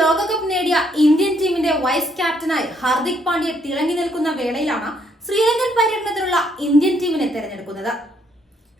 ലോകകപ്പ് നേടിയ ഇന്ത്യൻ ടീമിന്റെ വൈസ് ക്യാപ്റ്റനായി ഹാർദിക് പാണ്ഡ്യ തിളങ്ങി നിൽക്കുന്ന വേളയിലാണ് ശ്രീലങ്കൻ പര്യടനത്തിലുള്ള ഇന്ത്യൻ ടീമിനെ തെരഞ്ഞെടുക്കുന്നത്.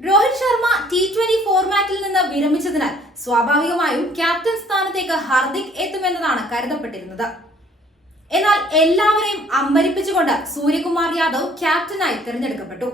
രോഹിത് ശർമ്മ ടി ട്വന്റി ഫോർമാറ്റിൽ നിന്ന് വിരമിച്ചതിനാൽ സ്വാഭാവികമായും ക്യാപ്റ്റൻ സ്ഥാനത്തേക്ക് ഹാർദിക് എത്തുമെന്നതാണ് കരുതപ്പെട്ടിരുന്നത്. എന്നാൽ എല്ലാവരെയും അമ്പരിപ്പിച്ചുകൊണ്ട് സൂര്യകുമാർ യാദവ് ക്യാപ്റ്റനായി തിരഞ്ഞെടുക്കപ്പെട്ടു.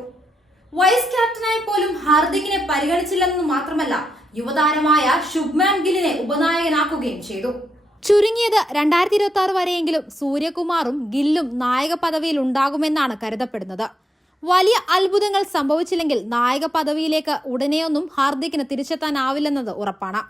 വൈസ് ക്യാപ്റ്റനായി പോലും ഹാർദിക്കിനെ പരിഗണിച്ചില്ലെന്ന് മാത്രമല്ല യുവതാരമായ ശുഭ്മാൻ ഗില്ലിനെ ഉപനായകനാക്കുകയും ചെയ്തു. ചുരുങ്ങിയത് രണ്ടായിരത്തി ഇരുപത്തി ആറ് വരെയെങ്കിലും സൂര്യകുമാറും ഗില്ലും നായക പദവിയിൽ ഉണ്ടാകുമെന്നാണ് കരുതപ്പെടുന്നത്. വലിയ അത്ഭുതങ്ങൾ സംഭവിച്ചില്ലെങ്കിൽ നായക പദവിയിലേക്ക് ഉടനെയൊന്നും ഹാർദിക്കിന് തിരിച്ചെത്താനാവില്ലെന്നത് ഉറപ്പാണ്.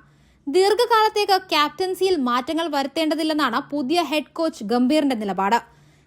ദീർഘകാലത്തേക്ക് ക്യാപ്റ്റൻസിയിൽ മാറ്റങ്ങൾ വരുത്തേണ്ടതില്ലെന്നാണ് പുതിയ ഹെഡ് കോച്ച് ഗംഭീറിന്റെ നിലപാട്.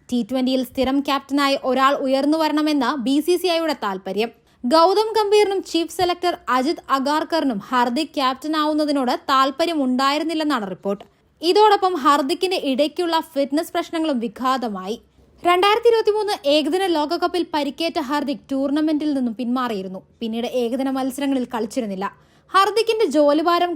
ടി ട്വന്റിയിൽ സ്ഥിരം ക്യാപ്റ്റനായി ഒരാൾ ഉയർന്നു വരണമെന്ന് ബി സി സി ഐയുടെ താൽപര്യം. ഗൗതം ഗംഭീറിനും ചീഫ് സെലക്ടർ അജിത് അഗാർക്കറിനും ഹാർദിക് ക്യാപ്റ്റനാവുന്നതിനോട് താൽപര്യമുണ്ടായിരുന്നില്ലെന്നാണ് റിപ്പോർട്ട്. ഇതോടൊപ്പം ഹാർദിക്കിന് ഇടയ്ക്കുള്ള ഫിറ്റ്നസ് പ്രശ്നങ്ങളും വിഘാതമായി. രണ്ടായിരത്തി ഇരുപത്തി മൂന്ന് ഏകദിന ലോകകപ്പിൽ പരിക്കേറ്റ ഹാർദിക് ടൂർണമെന്റിൽ നിന്നും പിന്മാറിയിരുന്നു. പിന്നീട് ഏകദിന മത്സരങ്ങളിൽ കളിച്ചിരുന്നില്ല. ഹാർദിക്കിന്റെ ജോലിഭാരം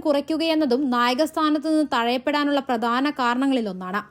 കുറയ്ക്കുകയെന്നതും നായകസ്ഥാനത്ത് നിന്ന് തഴയപ്പെടാനുള്ള പ്രധാന കാരണങ്ങളിലൊന്നാണ്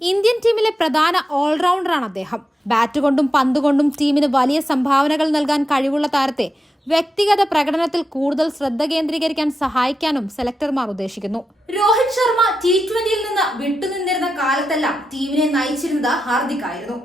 ഇന്ത്യൻ ടീമിലെ പ്രധാന ഓൾറൗണ്ടറാണ് അദ്ദേഹം. ബാറ്റ് കൊണ്ടും പന്ത് കൊണ്ടും ടീമിന് വലിയ സംഭാവനകൾ നൽകാൻ കഴിവുള്ള താരത്തെ വ്യക്തിഗത പ്രകടനത്തിൽ കൂടുതൽ ശ്രദ്ധ കേന്ദ്രീകരിക്കാൻ സഹായിക്കാനും സെലക്ടർമാർ ഉദ്ദേശിക്കുന്നു. രോഹിത് ശർമ്മ ടി ട്വന്റിയിൽ നിന്ന് വിട്ടുനിന്നിരുന്ന കാലത്തെല്ലാം ടീമിനെ നയിച്ചിരുന്നത് ഹാർദിക് ആയിരുന്നു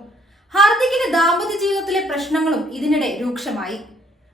ഹാർദിക്കിന്റെ ദാമ്പത്യ ജീവിതത്തിലെ പ്രശ്നങ്ങളും ഇതിനിടെ രൂക്ഷമായി.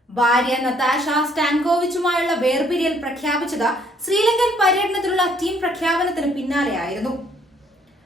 ഭാര്യ നതാഷ സ്റ്റാൻകോവിച്ചുമായുള്ള വേർപിരിയൽ പ്രഖ്യാപിച്ചത് ശ്രീലങ്കൻ പര്യടനത്തിലുള്ള ടീം പ്രഖ്യാപനത്തിന് പിന്നാലെയായിരുന്നു.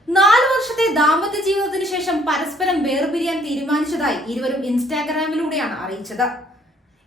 നാല് വർഷത്തെ ദാമ്പത്യ ജീവിതത്തിന് ശേഷം പരസ്പരം വേർപിരിയാൻ തീരുമാനിച്ചതായി ഇരുവരും ഇൻസ്റ്റാഗ്രാമിലൂടെയാണ് അറിയിച്ചത്.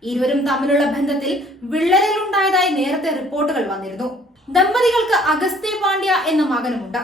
ഇരുവരും തമ്മിലുള്ള ബന്ധത്തിൽ വിള്ളലുണ്ടായതായി നേരത്തെ റിപ്പോർട്ടുകൾ വന്നിരുന്നു. ദമ്പതികൾക്ക് അഗസ്തേ പാണ്ഡ്യ എന്ന മകനുമുണ്ട്.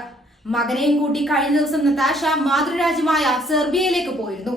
മകനെയും കൂട്ടി കഴിഞ്ഞ ദിവസം നതാഷ മാതൃരാജ്യമായ സെർബിയയിലേക്ക് പോയിരുന്നു.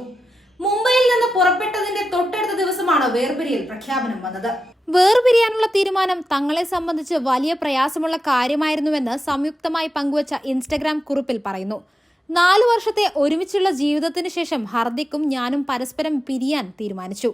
മുംബൈയിൽ നിന്ന് പുറപ്പെട്ടതിന്റെ തൊട്ടടുത്ത ദിവസമാണ് വേർപിരിയൽ പ്രഖ്യാപനം വന്നത്. വേർപിരിയാനുള്ള തീരുമാനം തങ്ങളെ സംബന്ധിച്ച് വലിയ പ്രയാസമുള്ള കാര്യമായിരുന്നുവെന്ന് സംയുക്തമായി പങ്കുവച്ച ഇൻസ്റ്റഗ്രാം കുറിപ്പിൽ പറയുന്നു. നാലു വർഷത്തെ ഒരുമിച്ചുള്ള ജീവിതത്തിന് ശേഷം ഹർദിക്കും ഞാനും പരസ്പരം പിരിയാൻ തീരുമാനിച്ചു.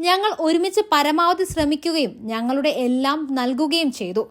ഞങ്ങൾ ഒരുമിച്ച് പരമാവധി ശ്രമിക്കുകയും ഞങ്ങളുടെ എല്ലാം നൽകുകയും ചെയ്തു.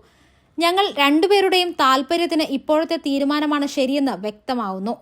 ഞങ്ങൾ രണ്ടുപേരുടെയും താല്പര്യത്തിന് ഇപ്പോഴത്തെ തീരുമാനമാണ് ശരിയെന്ന് വ്യക്തമാവുന്നു.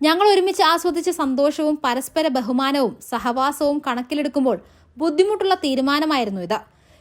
ഞങ്ങൾ ഒരുമിച്ച് ആസ്വദിച്ച സന്തോഷവും പരസ്പര ബഹുമാനവും സഹവാസവും കണക്കിലെടുക്കുമ്പോൾ ബുദ്ധിമുട്ടുള്ള തീരുമാനമായിരുന്നു ഇത്.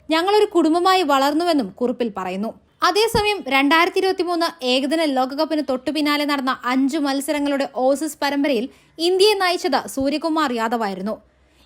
ഞങ്ങളൊരു കുടുംബമായി വളർന്നുവെന്നും കുറിപ്പിൽ പറയുന്നു. അതേസമയം രണ്ടായിരത്തി ഇരുപത്തി മൂന്ന് ഏകദിന ലോകകപ്പിന് തൊട്ടു പിന്നാലെ നടന്ന അഞ്ചു മത്സരങ്ങളുടെ ഓസീസ് പരമ്പരയിൽ ഇന്ത്യയെ നയിച്ചത് സൂര്യകുമാർ യാദവ് ആയിരുന്നു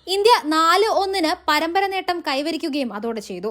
ഇന്ത്യ നാല് ഒന്നിന് പരമ്പര നേട്ടം കൈവരിക്കുകയും അതോടെ ചെയ്തു.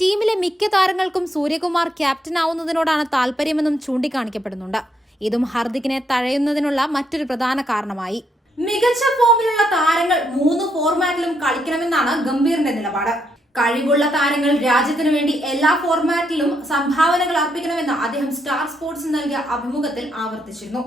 ടീമിലെ മിക്ക താരങ്ങൾക്കും സൂര്യകുമാർ ക്യാപ്റ്റൻ ആവുന്നതിനോടാണ് താല്പര്യമെന്നും ചൂണ്ടിക്കാണിക്കപ്പെടുന്നുണ്ട്. ഇതും ഹർദിക്കിനെ തഴയുന്നതിനുള്ള മറ്റൊരു പ്രധാന കാരണമായി. മികച്ച ഫോമിലുള്ള താരങ്ങൾ മൂന്ന് ഫോർമാറ്റിലും കളിക്കണമെന്നാണ് ഗംഭീറിന്റെ നിലപാട്. കഴിവുള്ള താരങ്ങൾ രാജ്യത്തിനു വേണ്ടി എല്ലാ ഫോർമാറ്റിലും സംഭാവനകൾ അർപ്പിക്കണമെന്ന് അദ്ദേഹം സ്റ്റാർ സ്പോർട്സ് നൽകിയ അഭിമുഖത്തിൽ ആവർത്തിച്ചിരുന്നു.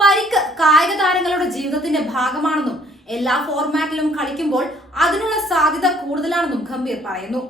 പരിക്ക് കായിക താരങ്ങളുടെ ജീവിതത്തിന്റെ ഭാഗമാണെന്നും എല്ലാ ഫോർമാറ്റിലും കളിക്കുമ്പോൾ അതിനുള്ള സാധ്യത കൂടുതലാണെന്നും ഗംഭീർ പറയുന്നു.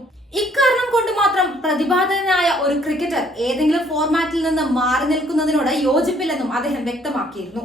ഇക്കാരണം കൊണ്ട് മാത്രം പ്രതിഭാതനായ ഒരു ക്രിക്കറ്റർ ഏതെങ്കിലും ഫോർമാറ്റിൽ നിന്ന് മാറി നിൽക്കുന്നതിനോട് യോജിപ്പില്ലെന്നും അദ്ദേഹം വ്യക്തമാക്കിയിരുന്നു.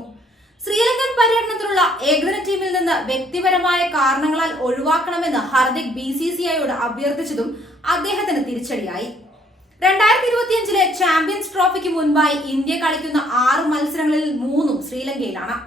ശ്രീലങ്കൻ പര്യടനത്തിലുള്ള ഏകദിന ടീമിൽ നിന്ന് വ്യക്തിപരമായ കാരണങ്ങളാൽ ഒഴിവാക്കണമെന്ന് ഹർദിക് ബി സി സി ഐയോട് അഭ്യർത്ഥിച്ചതും അദ്ദേഹത്തിന് തിരിച്ചടിയായി. രണ്ടായിരത്തി ഇരുപത്തിയഞ്ചിലെ ചാമ്പ്യൻസ് ട്രോഫിക്ക് മുൻപായി ഇന്ത്യ കളിക്കുന്ന ആറ് മത്സരങ്ങളിൽ മൂന്നും ശ്രീലങ്കയിലാണ്.